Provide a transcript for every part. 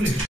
Please.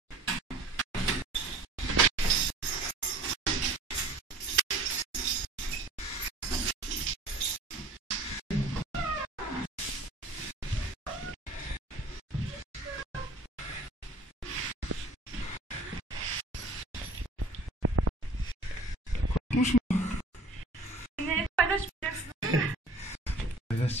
Paylaşacağız.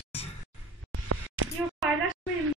Yok paylaşmayın.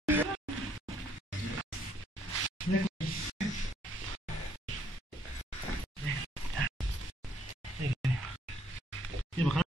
İyi bakalım.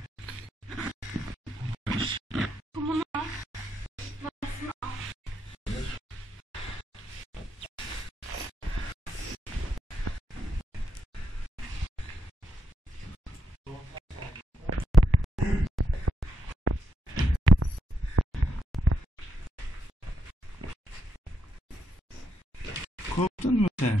Korktun mu sen?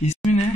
İsmi ne?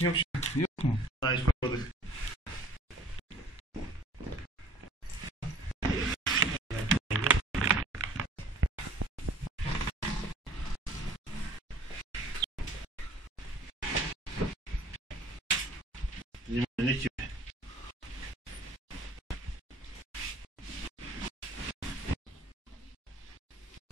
Yok Yok mu? Daha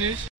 news.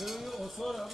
Merhabalar.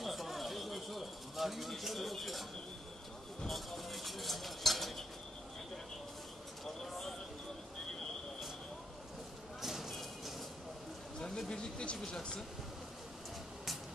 Sen de birlikte çıkacaksın.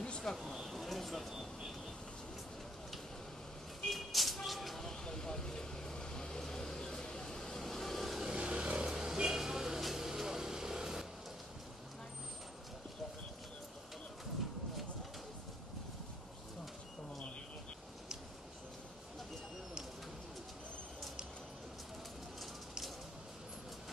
En üst kat mı? Korkmuş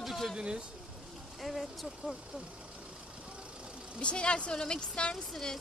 muydu kediniz? Evet çok korktum. Bir şeyler söylemek ister misiniz?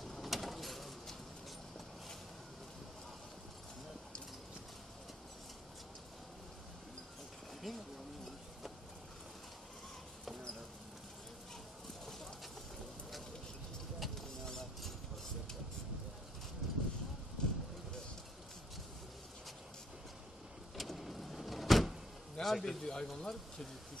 Ne haldeydi hayvanlar? Kedi, kuş.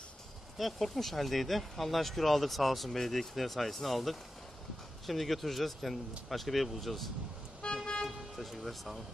Ya korkmuş haldeydi. Allah'a şükür aldık sağ olsun belediye ekipleri sayesinde aldık. Şimdi götüreceğiz. Kendi başka bir ev bulacağız. Teşekkürler sağ olun.